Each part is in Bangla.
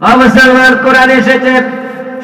অবসর কোরআন এসেছে,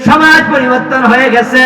সমাজ পরিবর্তন হয়ে গেছে।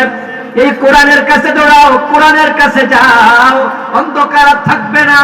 এই কোরআনের কাছে দৌড়াও, কোরআনের কাছে যাও। অন্ধকার থাকবে না।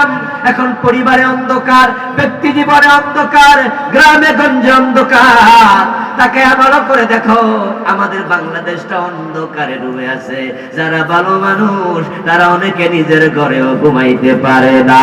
এখন পরিবারে অন্ধকার, ব্যক্তি জীবনে অন্ধকার, গ্রামে গঞ্জে অন্ধকার। তাকে ভালো করে দেখো, আমাদের বাংলাদেশটা অন্ধকারে ডুবে আছে। যারা ভালো মানুষ, তারা অনেকে নিজের ঘরেও ঘুমাইতে পারে না।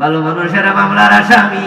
ভালো মানুষেরা মামলার আসামি।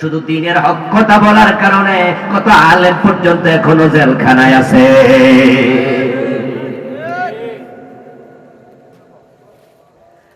শুধু দিনের কথা বলার কারণে কত আলেম পর্যন্ত এখনও জেলখানায় আছে।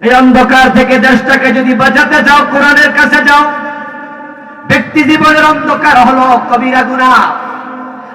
এই অন্ধকার থেকে দেশটাকে যদি বাঁচাতে চাও কোরআনের কাছে যাও, ব্যক্তি জীবনের অন্ধকার হলো কবিরা গুণা।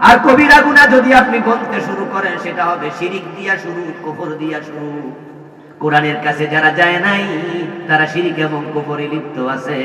আর কবিরা গুণা যদি আপনি গলতে শুরু করেন, সেটা হবে শিরিক দিয়া শুরু কবর দিয়া শুরু। কোরআনের কাছে যারা যায় নাই, তারা শিরিক এবং কুফরে লিপ্ত আছে।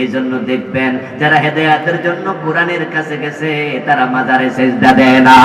এই জন্য দেখবেন, যারা হেদায়াতের জন্য কোরআনের কাছে গেছে, তারা মাজারে সেজদা দেয় না।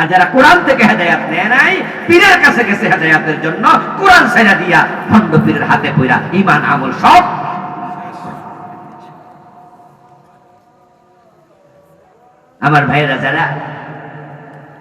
আর যারা কোরআন থেকে হেদায়াত নেয় নাই, পীরের কাছে গেছে হেদায়াতের জন্য, কোরআন ছেড়ে দিয়া পীরের হাতে পইরা ইমান আমল সব আমার ভাইয়েরা যারা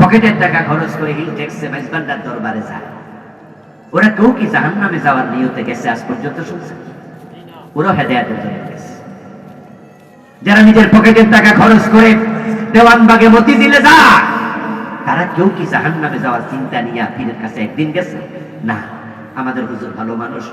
পকেটের টাকা খরচ করে হিল ট্যাক্সে মেজবান্ডার দরবারে যায়। ওরা কেউ কি জাহান নামে যাওয়ার নিয়তে গেছে আজ পর্যন্ত শুনছে? ওরা হেদায়াতের জন্য যারা নিজের পকেটের টাকা খরচ করে দেওয়ানবাগে মতি দিলে যায়, তারা কেউ কি জাহান নামে যাওয়ার চিন্তা নিয়ে পীরের কাছে একদিন গেছে? না, আমাদের হুজুর ভালো মানুষ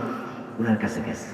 ওনার কাছে গেছে।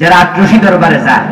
যারা আক্রোশী দরবারে যায়,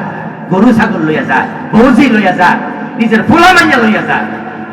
গরু ছাগল লইয়া যায় বৌজি লইয়া যায়, নিজের ফুলা মাইয়া লইয়া যায়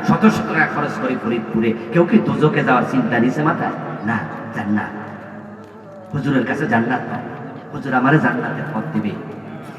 শত শত টাকা খরচ করে ফরিদপুরে। কেউ কি দুজকে যাওয়ার চিন্তা নিছে মাথায়? না, জান্নাত। হুজুরের কাছে জান্নাত পায় হুজুর আমারে জান্নাতের পথ দিবে।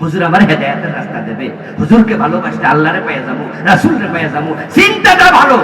হুজুর আমার হেদায়াতের রাস্তা দেবে। হুজুরকে ভালোবাসতে আল্লাহরে পেয়ে যাব, রাসুলরে পেয়ে যাব, চিন্তাটা ভালো।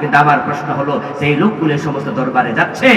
কিন্তু আমার প্রশ্ন হলো সেই লোকগুলো সমস্ত দরবারে যাচ্ছে,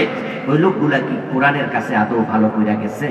ওই লোকগুলা কি কোরআনের কাছে আদৌ ভালো কইরা গেছে?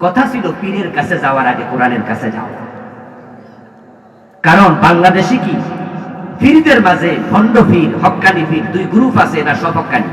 কথা ছিল পীরের কাছে যাওয়ার আগে কোরআনের কাছে যাও কারণ বাংলাদেশে কি? ফিরদের মাঝে ভণ্ড ফির হক্কানি ফির দুই গ্রুপ আছে না সব হক্কানি।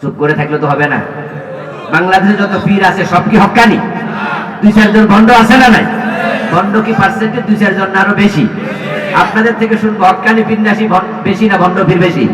চুপ করে থাকলে তো হবে না। বাংলাদেশে যত পীর আছে সব কি হক্কানি? দুই চারজন ভণ্ড আছে না নাই? ভণ্ড কি পার্সেন্টেজ দুই চারজন না, আরও বেশি। আপনাদের থেকে শুনব, হক্কানি পীর নাসি বেশি না ভণ্ড পীর বেশি?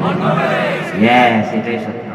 এটাই সত্য।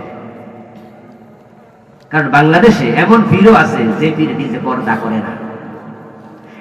কারণ বাংলাদেশে এমন পীরও আছে যে পীর নিজে পর্দা করে না।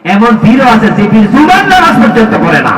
এমন পীরও আছে, যে জুবান নামাজ পর্যন্ত করে না।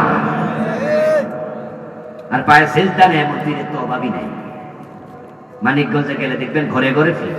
আর পায়ে সেজদানে এমন পীরের তো অভাবই নাই। মানিকগঞ্জে গেলে দেখবেন ঘরে ঘরে ফির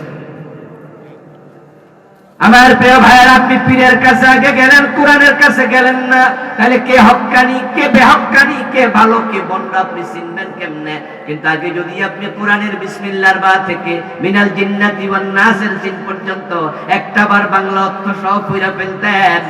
আমার প্রিয় ভাইয়ের, আপনি পীরের কাছে আগে গেলেন, কোরআনের কাছে গেলেন না, তাহলে কে হক্কানি, কে বেহক্কানি, কে ভালো, কে বন্ড আপনি চিনবেন কেমনে? কিন্তু আগে যদি আপনি কোরআনের বিসমিল্লার বা থেকে মিনাল জিন্নাতি ওয়ান নাসের চিন পর্যন্ত একটা বার বাংলা অর্থ সহ পইরা ফেলতেন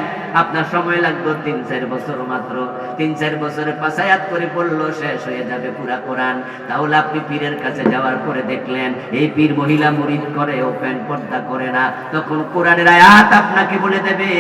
আপনার সময় লাগবে তিন, চার বছর মাত্র। তিন, চার বছরে পাঁচায়াত করে পড়ল, শেষ হয়ে যাবে পুরা কোরআন। তাহলে আপনি পীরের কাছে যাওয়ার পরে দেখলেন, এই পীর মহিলা মুরিদ করে ওপেন পর্দা করে না। তখন কোরআনের আয়াত আপনাকে বলে দেবে,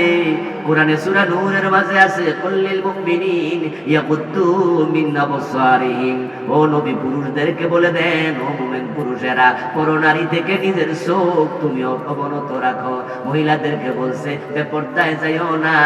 কোরআনে সূরা নূরের মাঝে আছে কুল্লিল মুমিনিন ইয়াকুদ্দু মিন আবসারিহিম। ও নবী পুরুষদেরকে বলে দেন, ও মুমিন পুরুষেরা পরনারী থেকে নিজের চোখ তুমি অবনত রাখো। মহিলাদেরকে বলছে বেপর্দায় যাইও না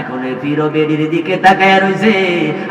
এখন এই বেডির দিকে তাকায় রয়েছে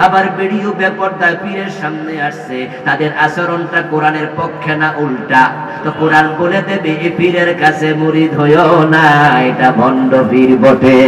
আবার বেডিও বেপর্দায় পীরের সামনে আসছে। তাদের আচরণটা কোরআনের পক্ষে না উল্টা। তো কোরআন বলে দেবে এই পীরের কাছে মুরিদ হইও না, এটা ভণ্ড পীর বটে।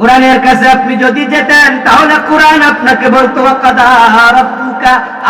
কোরআনের কাছে আপনি যদি যেতেন, তাহলে কোরআন আপনাকে বলতো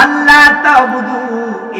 আল্লাহ তাবুদু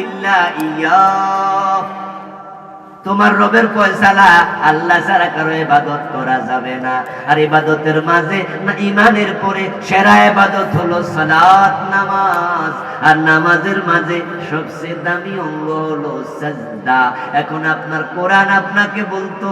ইল্লা ইয়া তোমার রবের ফয়সালা আল্লাহ ছাড়া কারও ইবাদত করা যাবে না। আর ইবাদতের মাঝে না ইমানের পরে সেরা ইবাদত হলো সালাত নামাজ। আর নামাজের মাঝে সবচেয়ে দামি অঙ্গ হলো সাজদা। এখন আপনার কোরআন আপনাকে বলতো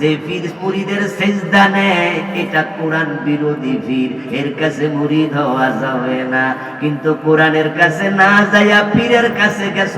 যে ফির মুরিদের সেজদা নেয়, এটা কোরআন বিরোধী পীর। এর কাছে মুরিদ হওয়া যাবে না। কিন্তু কোরআনের কাছে না যাইয়া পীরের কাছে গেছ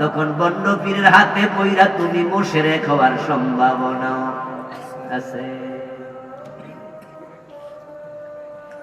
তখন বন্য পীরের হাতে পইরা তুমি মোশেরে খাওয়ার সম্ভাবনা আছে।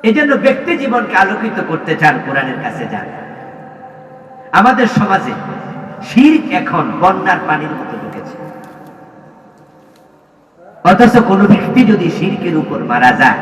এই জন্য ব্যক্তি জীবনকে আলোকিত করতে চান কোরআনের কাছে যান। আমাদের সমাজে শির্ক এখন বন্যার পানির মতো ঢুকেছে। অথচ কোন ব্যক্তি যদি শিরকের উপর মারা যায়,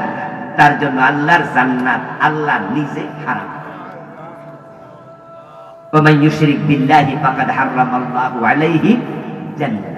তার জন্য আল্লাহর জান্নাত আল্লাহ নিজে হারাম ومن يشرك بالله فقد حرم الله عليه جنة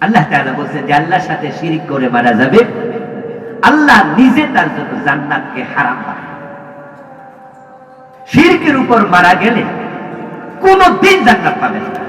আল্লাহ তাআলা বলছেন যে আল্লাহর সাথে শিরিক করে মারা যাবে আল্লাহ নিজে তার জন্য জান্নাতকে হারাম বানায় শিরকের উপর মারা গেলে কোন দিন জান্নাত পাবেন না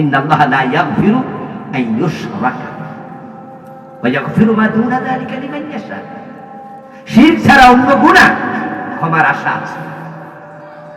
ইন্নাল্লাহ লা ইয়াগফিরু আন ইউশরাকা ওয়া ইয়াগফিরু মা দুনা যালিকা লিমান ইয়াশা শিরক ছাড়া অন্য গুনাহ ক্ষমার আশা আছে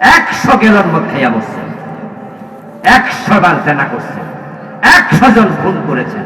একশো গেলন মদ খাইয়া বসছেন একশো বার জেনা করছেন একশো জন খুন করেছেন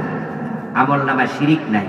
আমল নামায় শিরিক নাই।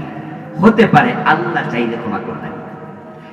হতে পারে আল্লাহ চাইলে ক্ষমা করবেন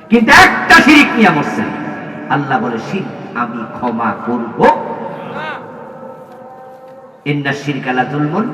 কিন্তু একটা শিরিক নিয়ে মরছেন আল্লাহ বলে, শির, আমি ক্ষমা করব। ইন্না শিরকালা জুলমুন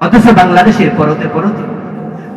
অথচ বাংলাদেশের পরতে পরতে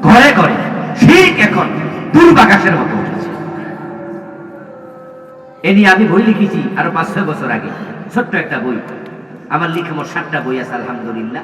ঘরে ঘরে শিরিক এখন দুর্বাকাশের মতো। এ নিয়ে আমি বই লিখেছি আরও পাঁচ, ছয় বছর আগে। ছোট্ট একটা বই। আমার লিখে মোট সাতটা বই আছে, আলহামদুলিল্লাহ।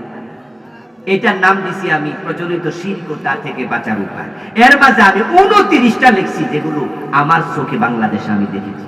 এটার নাম দিছি আমি প্রচলিত শিল্প, তা থেকে বাঁচার উপায়। এর মাঝে আমি উনত্রিশটা লিখছি, যেগুলো আমার চোখে বাংলাদেশে আমি দেখেছি।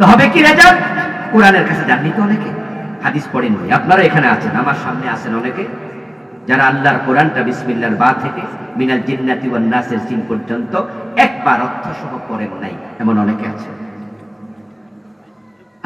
তো হবে কি রেজাল্ট? কোরআনের কাছে যাননি তো অনেকে। হাদিস পড়েন আপনারা এখানে আছেন, আমার সামনে আছেন অনেকে। যারা আল্লাহর কোরআনটা বিসমিল্লার বা থেকে মিনাল জিন্নাতি ওয়ান নাসের জিন পর্যন্ত একবার অর্থ সহ পড়েন নাই, এমন অনেকে আছে।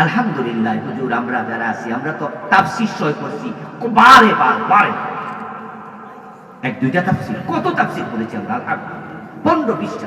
আলহামদুলিল্লাহ, হুজুর, আমরা যারা আছি, আমরা তো তাফসির সই করছি বারে, বার বারে। এক, দুইটা তাফসির, কত তাফসির করেছি আমরা? আলহামদুলিল্লাহ পনেরো বিশটা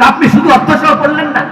আপনি শুধু অর্থ সহ পড়লেন না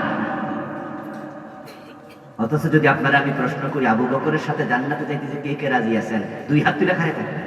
অথচ যদি আপনারা আমি প্রশ্ন করি, আবু বকরের সাথে জান্নাতে যাইতেছে কে কে রাজি আছেন? দুই হাত তুলে খায় থাকবেন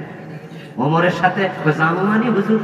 ওমরের সাথে জামানি হুজুর।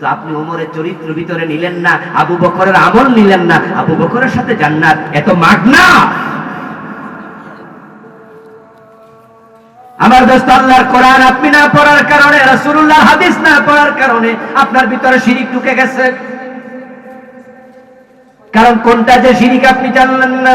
তো আপনি ওমরের চরিত্র ভিতরে নিলেন না, আবু বকরের আমল নিলেন না। আবু বকরের সাথে জান্নাত এত মাগনা। আমার দোস্ত, আল্লাহর কোরআন আপনি না পড়ার কারণে, রাসূলুল্লাহ হাদিস না পড়ার কারণে আপনার ভিতরে শিরিক ঢুকে গেছে। কারণ কোনটা যে শিরিক আপনি জানলেন না?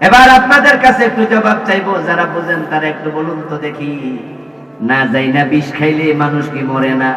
এবার আপনাদের কাছে একটু জবাব চাইব, যারা বুঝেন তারা একটু বলুন তো দেখি। না যাই না বিষ খাইলে মানুষ কি মরে না?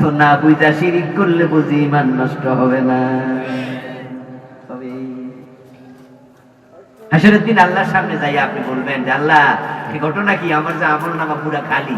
তো না বুঝা শিরিক করলে বুঝি ইমান নষ্ট হবে না। হাসরের দিন আল্লাহর সামনে যাই আপনি বলবেন যে, আল্লাহ ঘটনা কি? আমার যে আমল নামা পুরা খালি।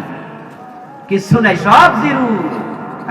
কিছু নাই, সব জিরু।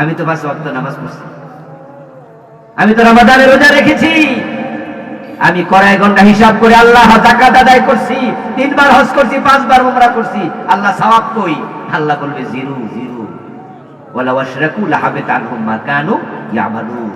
আমি তো বাস নামাজ পড়ছি। আমি তো রমাদানের রোজা রেখেছি। আমি কড়াই ঘন্টা হিসাব করে আল্লাহ জাকাত আদায় করছি তিনবার হজ করছি পাঁচবার উমরা করছি আল্লাহ সওয়াব কই আল্লাহ বলবে জিরু জিরু ওয়ালা ওয়াশরাকু লাহাবিত আনহুম মা কানু ইয়ামালুন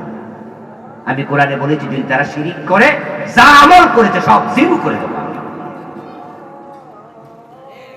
আমি কোরআনে বলেছি যদি তারা শিরিক করে যা আমল করেছে সব জিরু করে দেবো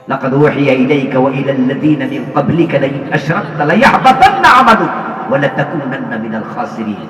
لقد أوحي إليك وإلى الذين من قبلك لئن أشركت ليحبطن عملك ولتكونن من الخاسرين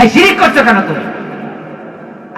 এই শিরিক করছ কেন তুমি?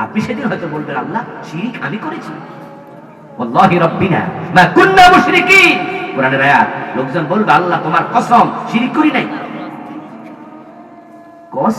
আপনি সেদিন হয়তো বলবেন, আল্লাহ, শিরিক আমি করেছি। ওয়াল্লাহি রাব্বিনা, মা কুন্না কোরআনের আয়াত, লোকজন বলবে, আল্লাহ তোমার কসম, শিরিক করি নাই। কস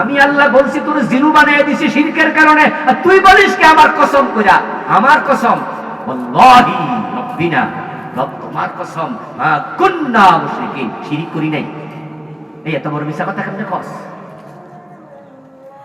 আমি আল্লাহ বলছি, তোর জিনু বানিয়ে দিছি শিরকের কারণে, আর তুই বলিস কি আমার কসম কইরা? আমার কসম। ওয়াল্লাহি রাব্বিনা, রব তোমার কসম। মা কুন্না মুশরিকিন, শিরিক করি নাই। এই এত বড় মিছা কথা কেমনে কস?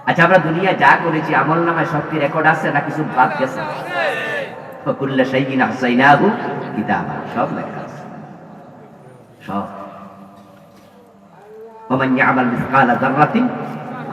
আচ্ছা আমরা দুনিয়া যা করেছি আমল নামায় সব কি রেকর্ড আছে না কিছু বাদ গেছে ফকুল্লা শাইইন আহসাইনাহু কিতাবা সব লেখা আছে সব ومن يعمل مثقال ذرة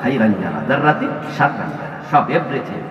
خيرا يرى ذرة شرا يرى সব এভরিথিং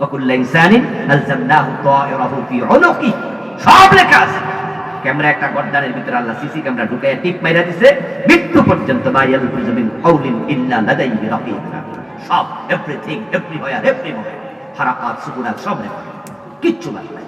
وكل إنسان ألزمناه طائره في عنقه সব লেখা আছে ক্যামেরা একটা গর্দানের ভিতরে আল্লাহ সিসি ক্যামেরা ঢুকায় টিপ মাইরা দিছে মৃত্যু পর্যন্ত মা ইয়ালফিজু মিন কাউলিন ইল্লা লাদাইহি রাকিবুন আতীদ। সব এভরিথিং এভরিওয়্যার এভরিওয়্যার হারাকাত, সুকুনাত, সব লেখা কিচ্ছু বাদ নাই।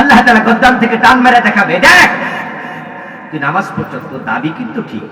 আল্লাহ তাআলা গদ্দান থেকে টান মেরে দেখাবে, দেখ! তুই নামাজ পড়ছ তোর দাবি কিন্তু ঠিক।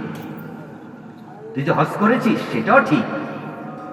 তুই যে হজ করেছিস, সেটাও ঠিক।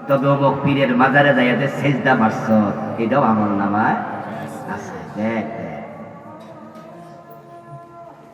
তবে অমুক পীরের মাজারে যাইয়াতে সেজদা মারছ এটাও আমল নামায় আছে। দেখ।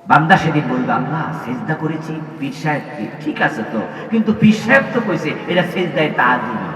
বান্দা সেদিন বলবে আল্লাহ, সেজদা করেছি, পীর সাহেবকে ঠিক আছে তো। কিন্তু পীর সাহেব তো কইছে এটা সেজদায় তা দিবি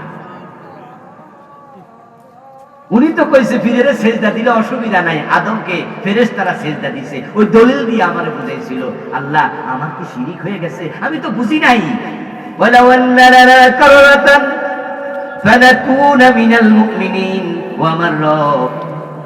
উনি তো কইছে ফিরে সেজদা দিলে অসুবিধা নাই, আদমকে ফেরেস তারা সেজদা দিছে। ওই দলিল দিয়ে আমার বুঝেছিল আল্লাহ, আমার কি শিরিক হয়ে গেছে? আমি তো বুঝি নাই।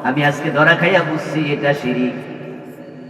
আমি আজকে ধরা খাইয়া বুঝছি এটা শিরিক।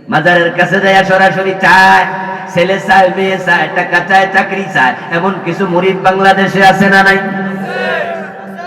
মাজারের কাছে যাইয়া সরাসরি চায় ছেলে চায় মেয়ে চায় টাকা চায় চাকরি চায় এমন কিছু মুরিদ বাংলাদেশে আছে না নাই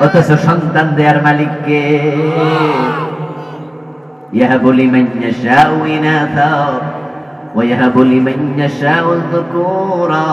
অথচ সন্তান দেয়ার মালিককে يهب لمن يشاء إناثا ويهب لمن يشاء الذكورا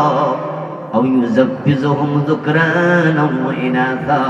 أو يزوجهم ذكرانا وإناثا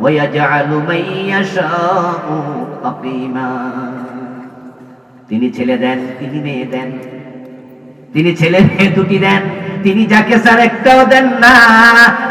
ويجعل من يشاء عقيما তিনি ছেলে দেন, তিনি মেয়ে দেন। তিনি ছেলে মেয়ে দুটি দেন, তিনি যাকে স্যার একটাও দেন না।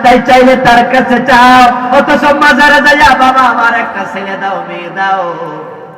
তাই চাইলে তার কাছে চাও অত সব মাজারে যাইয়া বাবা আমার একটা ছেলে দাও, মেয়ে দাও।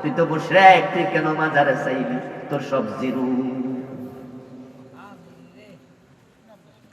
তুই তো মুশরিক তুই কেন মাজারে চাইবি তোর সব জিরু।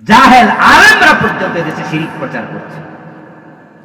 জাহেল আলেমরা পর্যন্ত দেশে শিরিক প্রচার করছে।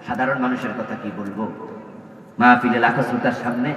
সাধারণ মানুষের কথা কি বলব? মাহফিলে লাখো শ্রোতার সামনে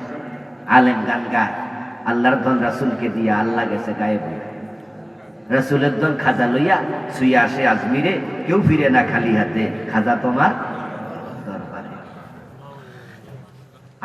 আলেম গান গায়। আল্লাহর ধন রাসুলকে দিয়ে আল্লাহ গেছে গায়ে বই রাসুলের ধন খাজা লইয়া শুয়ে আসে আজমিরে, কেউ ফিরে না খালি হাতে। খাজা তোমার দরবারে।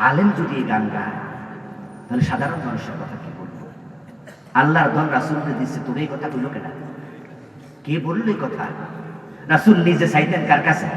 আলেম যদি এই গান গায়, তাহলে সাধারণ মানুষের কথা কি বলব? আল্লাহর ধন রাসুলকে দিচ্ছে তুমি এই কথা বলল কেনা? কে বলল এই কথা? রাসুল নিজে চাইতেন কার কাছে?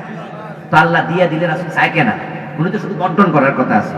তো আল্লাহ দিয়া দিলে রাসুল চায় কেনা? উনি তো শুধু বন্টন করার কথা আছে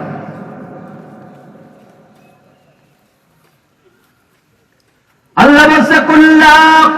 আল্লাহ বলছে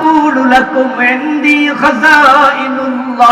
কুল্লা কুলু লাকুম ইনদি খাযাইনুল্লাহ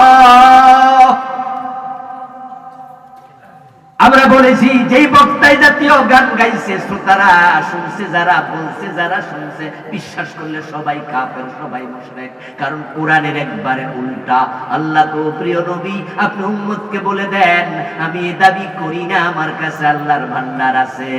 আমরা বলেছি, যেই বক্তায় জাতীয় গান গাইছে, শ্রোতারা শুনছে, যারা বলছে, যারা শুনছে, বিশ্বাস করলে সবাই কাফের, সবাই মুশরিক। কারণ কোরআনের একবারে উল্টা। আল্লাহ তো প্রিয় নবী, আপনি উম্মতকে বলে দেন, আমি এ দাবি করি না, আমার কাছে আল্লাহর ভান্ডার আছে।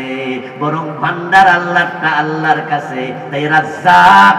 বরং ভান্ডার আল্লাহটা আল্লাহর কাছে। তাই রাজ্জাক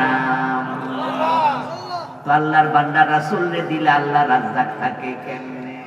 নাম। তো আল্লাহর ভান্ডার রাসূলরে দিলে আল্লাহ রাজ্জাক থাকে কেমনে?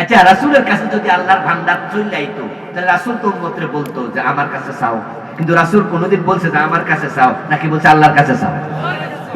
আচ্ছা রাসূলের কাছে যদি আল্লাহর ভান্ডার চলে আইতো, তাহলে রাসূল তো বলতো যে, আমার কাছে চাও। কিন্তু রাসূল কোনোদিন বলছে যে, আমার কাছে চাও? নাকি বলছে, আল্লাহর কাছে চাও?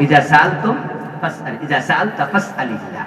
ইজা সালতুম ফাসআল ইজা সালতা ফাসআলিল্লাহ।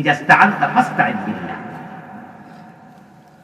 ইজা ইসতাআনতা ফাসতাইন বিল্লাহ।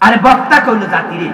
আরে বক্তা কইলো জাতিরে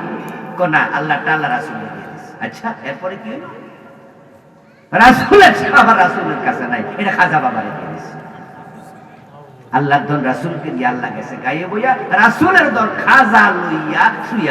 কোনা আল্লাহ তাআলা দিছে আচ্ছা এরপরে কি হলো? রাসূলের কাছে নাই, এটা খাজা আল্লাহর রাসূলকে দিয়ে আল্লাহ গেছে বইয়া, রাসূলের খাজা লইয়া শুয়ে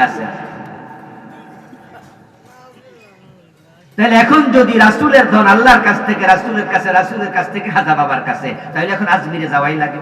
তাহলে এখন যদি রাসূলের ধন আল্লাহর কাছ থেকে, রাসুলের কাছে, রাসূলের কাছ থেকে খাজা বাবার কাছে, তাহলে এখন আজমিরে যাওয়াই লাগে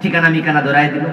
ঠিকানা, মিকানা ধরাই দিল।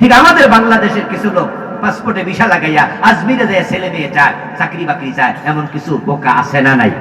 ঠিক আমাদের বাংলাদেশের কিছু লোক পাসপোর্টে ভিসা লাগাইয়া আজমিরে যায়, ছেলে মেয়ে চায় চাকরি বাকরি চায় এমন কিছু বোকা আছে না নাই?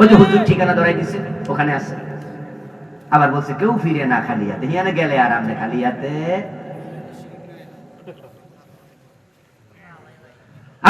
ওই যে হুজুর ঠিকানা ধরাই দিছে, ওখানে আছে। আবার বলছে, কেউ ফিরে না খালি হাতে হিয়ানে গেলে আর আপনি খালি হাতে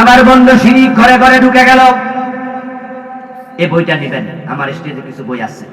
আমার বন্ধু সিঁড়ি ঘরে ঘরে ঢুকে গেল। এই বইটা নেবেন, আমার স্টেজে কিছু বই আছে।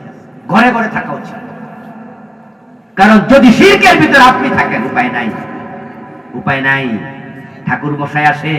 ঘরে ঘরে থাকা উচিত। কারণ যদি শিরকের ভিতরে আপনি থাকেন, উপায় নাই। উপায় নাই। ঠাকুর মশাই আসে,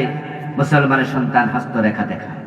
মুসলমানের সন্তান হস্তরেখা দেখায়।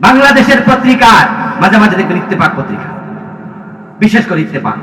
বাংলাদেশের পত্রিকার মাঝে মাঝে দেখবেন ইত্তেফাক পত্রিকা। বিশেষ করে ইত্তেফাক,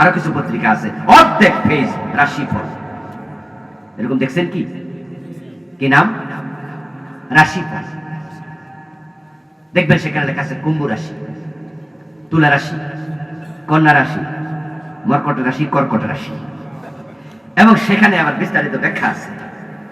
আরও কিছু পত্রিকা আছে। অর্ধেক পেজ রাশিফল। এরকম দেখছেন কি? কি নাম? রাশিফল। দেখবেন সেখানে লেখা আছে কুম্ভ রাশি, তুলা রাশি, কন্যা রাশি, মর্কট রাশি, কর্কট রাশি। এবং সেখানে আবার বিস্তারিত ব্যাখ্যা আছে।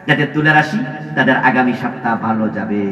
যাদের তুলা রাশি তাদের আগামী সপ্তাহ ভালো যাবে।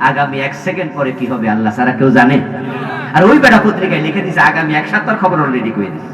আগামী এক সেকেন্ড পরে কি হবে আল্লাহ ছাড়া কেউ জানে? আর ওই বেটা পত্রিকায় লিখে দিছে আগামী এক খবর অলরেডি কয়ে দিছে।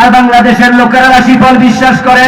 আর বাংলাদেশের লোকেরা রাশিফল বিশ্বাস করে।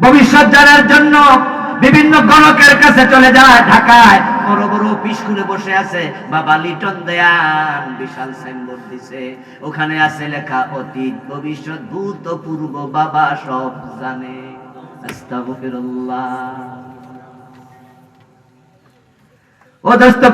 ভবিষ্যৎ জানার জন্য বিভিন্ন গণকের কাছে চলে যায় ঢাকায়। বড় বড় অফিস খুলে বসে আছে। বাবা লিটন দেয়ান বিশাল সাইনবোর্ড দিছে। ওখানে আছে লেখা, অতীত, ভবিষ্যৎ, ভূত পূর্ব বাবা সব জানে।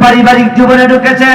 পারিবারিক জীবনে ঢুকেছে।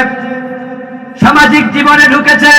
সামাজিক জীবনে ঢুকেছে।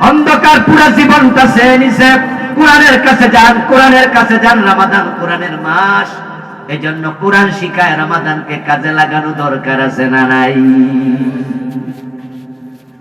অন্ধকার পুরা জীবনটা সে নিছে। কোরআনের কাছে যান, কোরআনের কাছে যান, রামাদান, কোরআনের মাস। এজন্য কোরআন শিখায় রামাদানকে কাজে লাগানো দরকার আছে না নাই?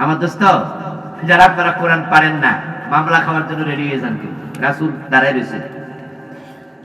আমার দোস্ত, যারা আপনারা কোরআন পারেন না, মামলা খাওয়ার জন্য রেডি হয়ে যান কিন্তু। রাসুল দাঁড়ায় রয়েছে।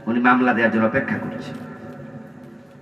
উনি মামলা দেওয়ার জন্য অপেক্ষা করছে।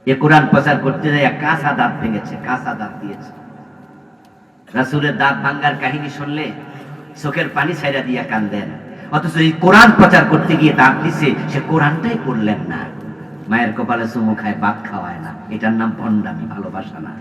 এ কোরআন প্রচার করতে যায় কাঁচা দাঁত ভেঙেছে, কাঁচা দাঁত দিয়েছে। রাসুলের দাঁত ভাঙ্গার কাহিনী শুনলে চোখের পানি ছাইরা দিয়া কান্দেন। অথচ এই কোরআন প্রচার করতে গিয়ে দাঁত দিছে, সে কোরআনটাই করলেন না। মায়ের কপালে চুমু খায় বাদ খাওয়ায় না। এটার নাম ভণ্ডামি ভালোবাসা না।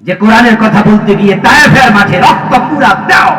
যে কোরআনের কথা বলতে গিয়ে তায়েফের মাঠে, রক্ত পুরা দাও।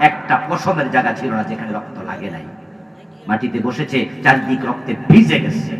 একটা পশমের জায়গা ছিল না যেখানে রক্ত লাগে নাই। মাটিতে বসেছে, চারদিক রক্তে ভিজে গেছে।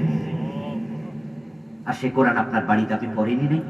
আর সে কোরআন আপনার বাড়িতে আপনি পড়েনি নেই?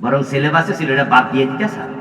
বরং সিলেবাসে ছিল, এটা বাদ দিয়ে দিতে স্যার।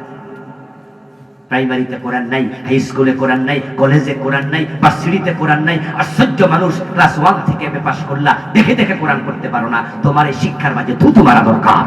প্রাইমারিতে কোরআন নাই, হাই স্কুলে কোরআন নাই, কলেজে কোরআন নাই, ভার্সিটিতে কোরআন নাই। আশ্চর্য মানুষ, ক্লাস ওয়ান থেকে এমএ পাস করলা, দেখে দেখে কোরআন করতে পারো না। তোমার এই শিক্ষার মাঝে থুতু মারা দরকার।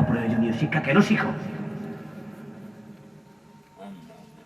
অপ্রয়োজনীয় শিক্ষা কেন শিখো?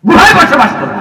গুহায় বসবাস করো।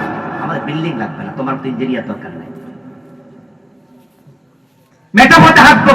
আমাদের বিল্ডিং লাগবে না, তোমার তো ইঞ্জিনিয়ার দরকার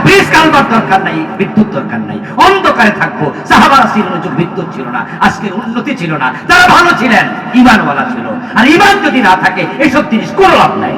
ব্রিজ কালবার দরকার নাই, বিদ্যুৎ দরকার নাই, অন্ধকারে থাকব, সাহাবারা ছিল যুগ বিদ্যুৎ ছিল না আজকের উন্নতি ছিল না, তারা ভালো ছিলেন ইমানওয়ালা ছিল, আর ইমান যদি না থাকে, এসব জিনিস কোনো লাভ নাই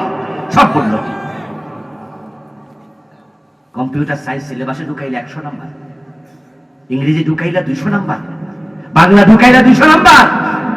কম্পিউটার সায়েন্স সিলেবাসে ঢুকাইলে একশো নাম্বার, ইংরেজি ঢুকাইলে দুইশো নাম্বার, বাংলা ঢুকাইলে দুইশো নাম্বার,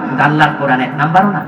কিন্তু কোরআন এক নাম্বারও না।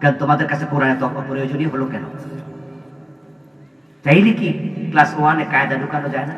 কেন তোমাদের কাছে কোরআন এত অপ্রয়োজনীয় হলো কেন? চাইলে কি ক্লাস ওয়ানে কায়দা ঢুকানো যায় না?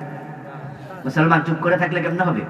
মুসলমান চুপ করে থাকলে কেমন হবে?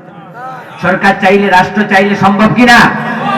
সরকার চাইলে, রাষ্ট্র চাইলে সম্ভব কিনা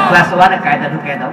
ক্লাস ওয়ানে কায়দা ঢুকিয়ে দাও।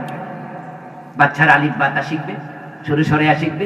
বাচ্চারা আলিফ বাতা শিখবে, সরু সরেয়া শিখবে,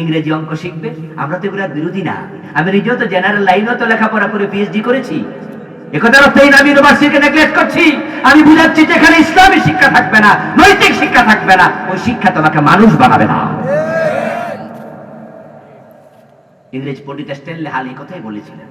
ইংরেজি অঙ্ক শিখবে। আমরা তো এগুলোর বিরোধী না। আমি নিজেও তো জেনারেল লাইনও তো লেখাপড়া করে পিএইচডি করেছি। একথার অর্থই না আমি ইউনিভার্সিটিকে নেগলেক্ট করছি। আমি বুঝাচ্ছি যে এখানে ইসলামী শিক্ষা থাকবে না, নৈতিক শিক্ষা থাকবে না। ওই শিক্ষা তোমাকে মানুষ বানাবে না। ইংরেজ পণ্ডিত স্টেনলে হাল এই কথাই বলেছিলেন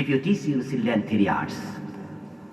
if you teach you children three arts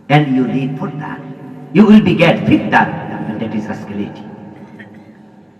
and you live for that, you will be get fit that, and that is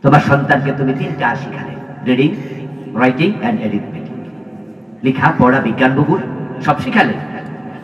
তোমার সন্তানকে তুমি তিনটা আর শিখালে রিডিং রাইটিং অ্যান্ড এরিথমেটিক লেখা পড়া বিজ্ঞান ভূগোল সব শিখালে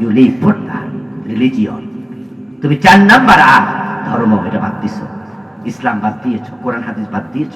you live for that religion তুমি চার নাম্বার আর ধর্ম এটা বাদ দিছো। ইসলাম বাদ দিয়েছ কোরআন হাদিস বাদ দিয়েছ।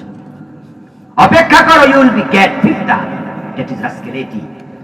অপেক্ষা করো ইউ উইল বি গেট ফিফটা দ্যাট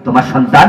তোমার সন্তান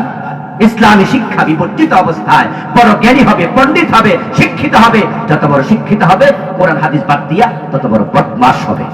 ইসলামী শিক্ষা বিবর্তিত অবস্থায় বড় জ্ঞানী হবে, পণ্ডিত হবে, শিক্ষিত হবে। যত বড় শিক্ষিত হবে, কোরআন, হাদিস বাদ দিয়া তত বড় বদমাস হবে।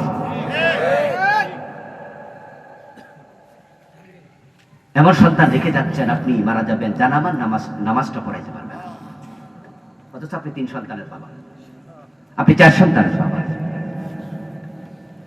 এমন সন্তান রেখে যাচ্ছেন আপনি, মারা যাবেন জানামান নামাজ, নামাজটা পড়াইতে পারবেন। অথচ আপনি তিন সন্তানের বাবা। আপনি চার সন্তানের বাবা।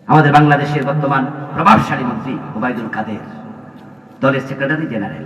আমাদের বাংলাদেশের বর্তমান প্রভাবশালী মন্ত্রী ওবায়দুল কাদের। দলের সেক্রেটারি জেনারেল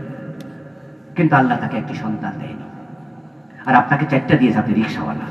কিন্তু আল্লাহ তাকে একটি সন্তান দেয়নি। আর আপনাকে চারটা দিয়েছে আপনি রিক্সাওয়ালা।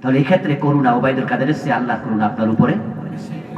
তাহলে এই ক্ষেত্রে করুণা ওবায়দুল কাদেরের সে আল্লাহ করুণা আপনার উপরে।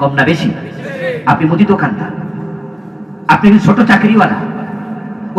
কম না বেশি? আপনি মুদি দোকানদার আপনি ছোট চাকরিওয়ালা।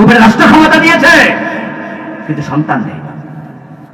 উপরে রাষ্ট্র ক্ষমতা দিয়েছে, কিন্তু সন্তান দেয়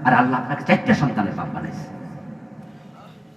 আর আল্লাহ আপনাকে চারটা সন্তানের বাপ বানাইছে।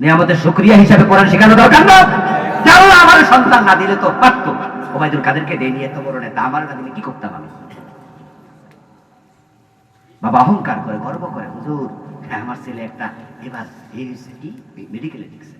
নিয়ামতের শুক্রিয়া হিসাবে কোরআন শেখানো দরকার না? আল্লাহ আমার সন্তান না দিলে তো পারতো। ওবায়দুল কাদেরকে দিয়ে এত বড় নেতা আমার না দিলে কি করতাম আমি? বাবা অহংকার করে, গর্ব করে, হুজুর হ্যাঁ আমার ছেলে একটা এবার এই হয়েছে কি? মেডিকেলে লিখছে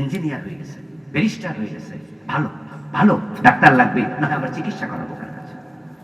ইঞ্জিনিয়ার হয়ে গেছে ব্যারিস্টার হয়ে গেছে। ভালো ভালো, ডাক্তার লাগবে, না আমরা চিকিৎসা করাবো কার কাছে।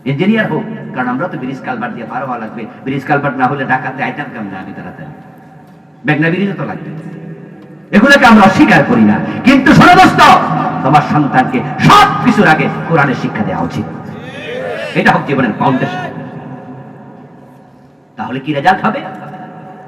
ইঞ্জিনিয়ার হোক, কারণ আমরা তো ব্রিজ কালবার দিয়ে পার হওয়া লাগবে। ব্রিজ কালবার না হলে ডাকাতে আইটাম কেমন আমি তাড়াতাড়ি? মেঘনা ব্রিজে তো লাগবে। এগুলোকে আমরা অস্বীকার করি না। কিন্তু দোস্ত তোমার সন্তানকে সব কিছুর আগে কোরআনের শিক্ষা দেওয়া উচিত। এটা হোক জীবনের ফাউন্ডেশন তাহলে কি রেজাল্ট হবে?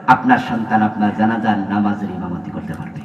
আপনার সন্তান আপনার জানাজার নামাজের ইমামতি করতে পারবে।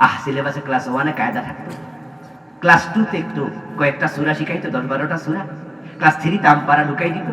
আহ সিলেবাসে ক্লাস ওয়ানে কায়দা থাকতো। ক্লাস টুতে একটু কয়েকটা সুরা শিখাইতো, দশ বারোটা সুরা। ক্লাস থ্রিতে আমপারা ঢুকাই দিত।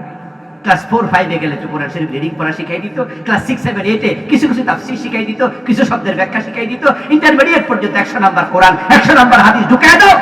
ক্লাস ফোর ফাইভে গেলে একটু কোরআন শরীফ রিডিং পড়া শিখাই দিত। ক্লাস সিক্স সেভেন এইটে কিছু কিছু তাফসির শিখাই দিত, কিছু শব্দের ব্যাখ্যা শিখাই দিত। ইন্টারমিডিয়েট পর্যন্ত একশো নাম্বার কোরআন, একশো নাম্বার হাদিস ঢুকাই দাও।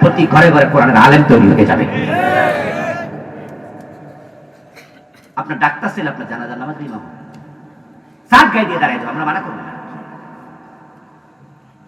প্রতি ঘরে ঘরে কোরআনের আলেম তৈরি হয়ে যাবে। আপনার ডাক্তার ছিল, আপনার জানাজার নামাজ ইমাম সাত গায়ে দিয়ে দাঁড়াই দেবো আমরা মানা করব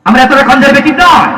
আমরা এতটা কনজারভেটিভ নয়।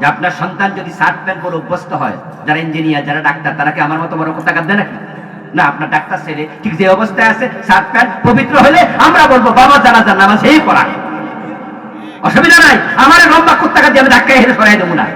যে আপনার সন্তান যদি শার্ট প্যান্ট পরে অভ্যস্ত হয়, যারা ইঞ্জিনিয়ার যারা ডাক্তার, তারা কি আমার মতো বড় কথা দেয় নাকি? না, আপনার ডাক্তার ছেলে, ঠিক যে অবস্থায় আছে শার্ট প্যান্ট পবিত্র হলে আমরা বলব, বাবা জানা যান নামাজ এই পড়া। অসুবিধা নাই, আমার লম্বা কুত্তাকা দিয়ে আমি ধাক্কায় হেরে সরাই দেবো না।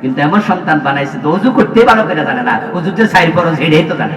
কিন্তু এমন সন্তান বানাইছে, তো অজু করতে ভালো করে জানে না। অজুতে সাইড ফরজ সেটাই তো জানে।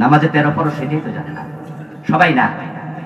নামাজে তেরো ফরজ সেটাই তো জানে না। সবাই না,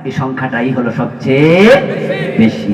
এই সংখ্যাটাই হলো সবচেয়ে বেশি।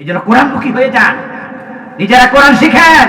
এই জন্য কোরআনমুখী হয়ে যান। নিজেরা কোরআন শিখেন।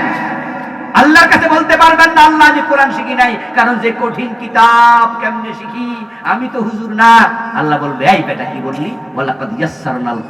আল্লাহর কাছে বলতে পারবেন না, আল্লাহ যে কোরআন শিখি নাই। কারণ যে কঠিন কিতাব কেমনে শিখি, আমি তো হুজুর না। আল্লাহ বলবে, এই বেটা, কি বললি?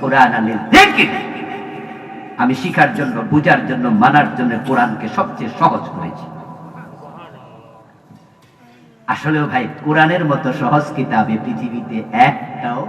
কোরআন লিল আমি শিখার জন্য, বুঝার জন্য, মানার জন্য কোরআনকে সবচেয়ে সহজ করেছি। আসলেও ভাই, কোরআনের মতো সহজ কিতাব এই পৃথিবীতে একটাও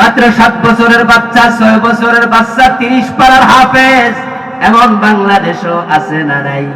মাত্র সাত বছরের বাচ্চা, ছয় বছরের বাচ্চা, তিরিশ পাড়ার হাফেজ। এমন বাংলাদেশও আছে না নাই?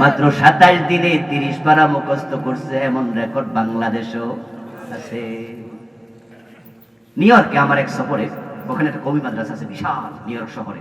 মাত্র সাতাশ দিনে তিরিশ পাড়া মুখস্থ করছে, এমন রেকর্ড বাংলাদেশও আছে। নিউ ইয়র্কে আমার এক সফরে, ওখানে একটা কবি মাদ্রাসা আছে, বিশাল নিউ ইয়র্ক শহরে।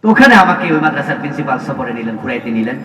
তো ওখানে আমাকে ওই মাদ্রাসার প্রিন্সিপাল সফরে নিলেন, ঘুরাইতে নিলেন।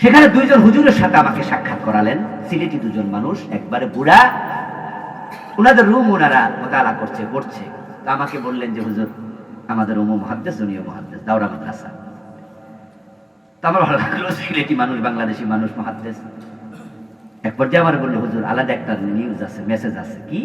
সেখানে দুইজন হুজুরের সাথে আমাকে সাক্ষাৎ করালেন। সিলেটি দুজন মানুষ, একবারে বুড়া। ওনাদের রুম ওনারা মোতালা করছে পড়ছে আমাকে বললেন যে, হুজুর, আমাদের উমু মহাদ্দেশ উনিও মহাদ্দেশ দাওরা মাদ্রাসা। তো আমার ভালো লাগল, সিলেটি মানুষ, বাংলাদেশি মানুষ মহাদ্দেশ এক পর্যায়ে আমার বলল, হুজুর, আলাদা একটা নিউজ আছে মেসেজ আছে। কি?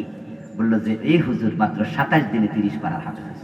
বলল যে, এই হুজুর মাত্র সাতাশ দিনে তিরিশ পাড়ার হাফেজ।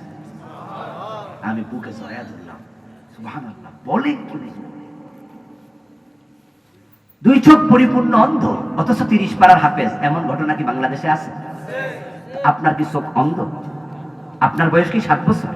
আমি বুকে জয়া ধরলাম। বলেন কি? দুই চোখ পরিপূর্ণ অন্ধ, অথচ তিরিশ পাড়ার হাফেজ, এমন ঘটনা কি বাংলাদেশে আছে? আপনার কি চোখ অন্ধ? আপনার বয়স কি সাত বছর?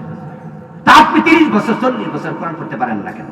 তা আপনি তিরিশ বছর, চল্লিশ বছর কোরআন পড়তে পারেন না কেন?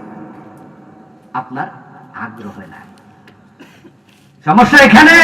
আপনার আগ্রহ নাই। সমস্যা এখানে!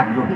আগ্রহী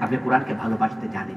আপনি কোরআনকে ভালোবাসতে জানেন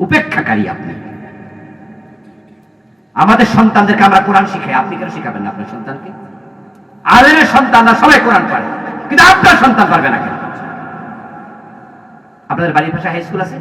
উপেক্ষাকারী আপনি। আমাদের সন্তানদেরকে আমরা কোরআন শিখাই। আপনি কেন শিখাবেন না আপনার সন্তানকে? আলেমের সন্তানরা সবাই কোরআন পারে কিন্তু আপনার সন্তান পারবে না কেন? আপনাদের বাড়ির পাশে হাই স্কুল আছে?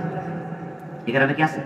এখানে কি আছে?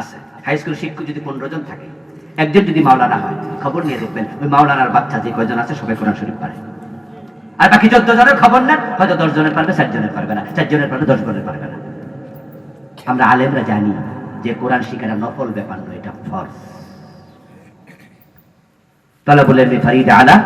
আছে। হাই স্কুল শিক্ষক যদি পনেরো জন থাকে, একজন যদি মাওলানা হয়, খবর নিয়ে দেখবেন, ওই মাওলানার বাচ্চা যে কয়জন আছে, সবাই কোরআন শরীফ পারে আর বাকি চোদ্দ জনের খবর নেন, হয়তো দশ জনের পারবে চার জনের পারবে না চার জনের পারবে, দশ জনের পারবে না। আমরা আলেমরা জানি যে কোরআন শিখাটা নফল ব্যাপার নয়, এটা ফরজ তাহলে বলে ফারিদ আলা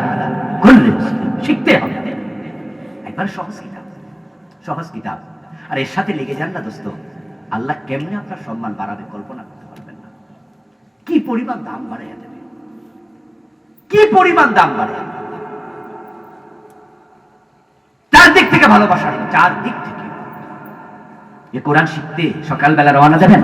করলে শিখতে হবে। একবার সহজ কিতাব সহজ কিতাব। আর এর সাথে লেগে যান না দোস্ত। আল্লাহ কেমনে আপনার সম্মান বাড়াবে কল্পনা করতে পারবেন না। কি পরিমাণ দাম বাড়াইয়া দেবে? কি পরিমাণ দাম বাড়াইয়া দেবে? চারদিক থেকে ভালোবাসা আসবে, চারদিক থেকে। এ কোরআন শিখতে সকালবেলা রওনা দেবেন?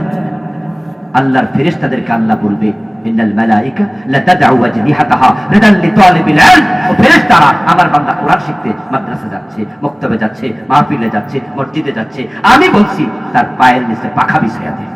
আল্লাহর ফেরেশতাদেরকে আল্লাহ বলবে ইন্নাল মালাইকা লাতাদউ আজনিহাতাহা রিদান লিতালিবিল ইলম ও ফেরেশতারা আমার বান্দা কোরআন শিখতে মাদ্রাসা যাচ্ছে মক্তবে যাচ্ছে মাহফিলে যাচ্ছে মসজিদে যাচ্ছে আমি বলছি তার পায়ের নিচে পাখা বিছায়া দে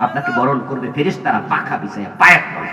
আপনাকে বরণ করবে ফেরেশতারা পাখা বিছায়া পায়ের তলে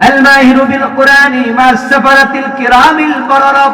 الماهر بالقرآن مع السفرة الكرام البررة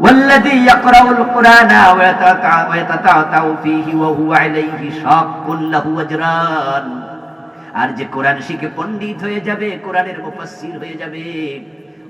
والذي يقرأ القرآن ويتتع- ويتتعتع فيه وهو عليه شاق له أجران আর যে কোরআন শিখে পণ্ডিত হয়ে যাবে কোরআনের মুফাসসির হয়ে যাবে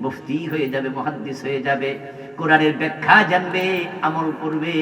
মুফতি হয়ে যাবে মুহাদ্দিস হয়ে যাবে কোরআনের ব্যাখ্যা জানবে আমল করবে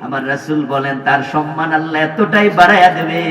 আমার রাসূল বলেন তার সম্মান আল্লাহ এতটাই বাড়ায়া দেবে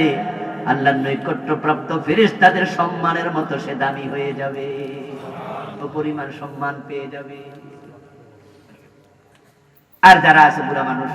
আল্লাহর নৈকট্যপ্রাপ্ত ফেরেশতাদের সম্মানের মতো সে দামি হয়ে যাবে ও পরিমাণ সম্মান পেয়ে যাবে আর যারা আছে বুড়া মানুষ,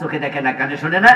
চোখে দেখে না, কানে শোনে না,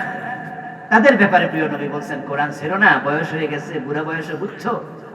তাদের ব্যাপারে প্রিয় নবী বলছেন, কোরআন ছিল না, বয়স হয়ে গেছে, বুড়া বয়সে বুঝছ?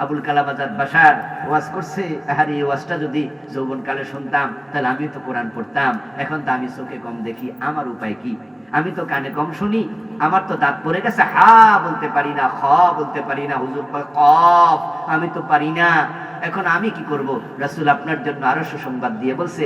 আবুল কালাম আজাদ বাসার ওয়াজ করছে, আহারি ওয়াজটা যদি যৌবন কালে শুনতাম, তাহলে আমি তো কোরআন পড়তাম, এখন তো আমি চোখে কম দেখি, আমার উপায় কি? আমি তো কানে কম শুনি, আমার তো দাঁত পড়ে গেছে, হা, বলতে পারি না, খ, বলতে পারি না, হুজুর কফ, আমি তো পারি না। এখন আমি কি করব? রাসূল আপনার জন্য আরও সুসংবাদ দিয়ে বলছে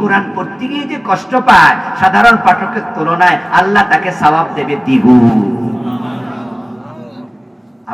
কোরআন পড়তে গিয়ে যে কষ্ট পায়, সাধারণ পাঠকের তুলনায় আল্লাহ তাকে সওয়াব দেবে দ্বিগুণ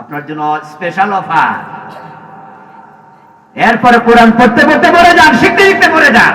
আপনার জন্য স্পেশাল অফার এরপরে কোরআন পড়তে পড়তে পড়ে যান, শিখতে শিখতে পড়ে যান।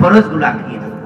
ফরজগুলো আঁকিয়ে দেবো।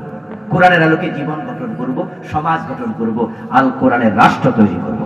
কোরআনের আলোকে জীবন গঠন করব, সমাজ গঠন করব, আল কোরআনের রাষ্ট্র তৈরি করব।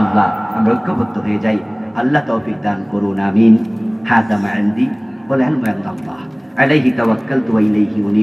আল্লাহ, আমরা ঐক্যবদ্ধ হয়ে যাই। আল্লাহ তৌফিক দান করুন, আমিন। হাজাম আন্দি বলেন ইনদাল্লাহ আলাইহি তাওয়াক্কালতু ওয়া ইলাইহি উনীব।